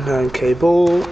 9k ball.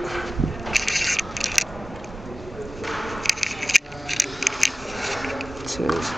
It is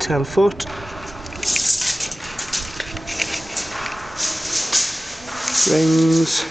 10 foot. Rings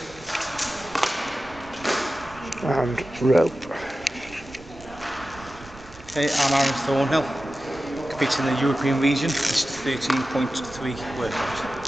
and rope. Okay, I'm Arann Thornhill, competing in the European region. It's is 13.3 workout.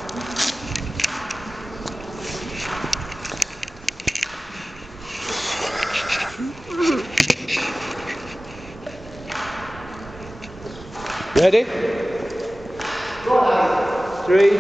Ready? Three,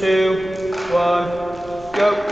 two, one, go.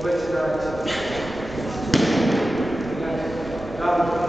Obecnie dajcie. Damy.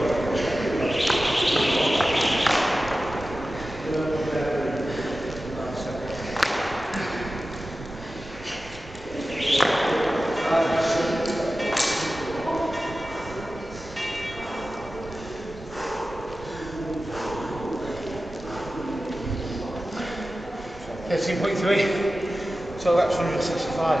16.3, so that's 165.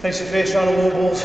Face to face round of warbles.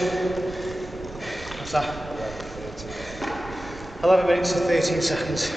What's that? 11 minutes and 13 seconds.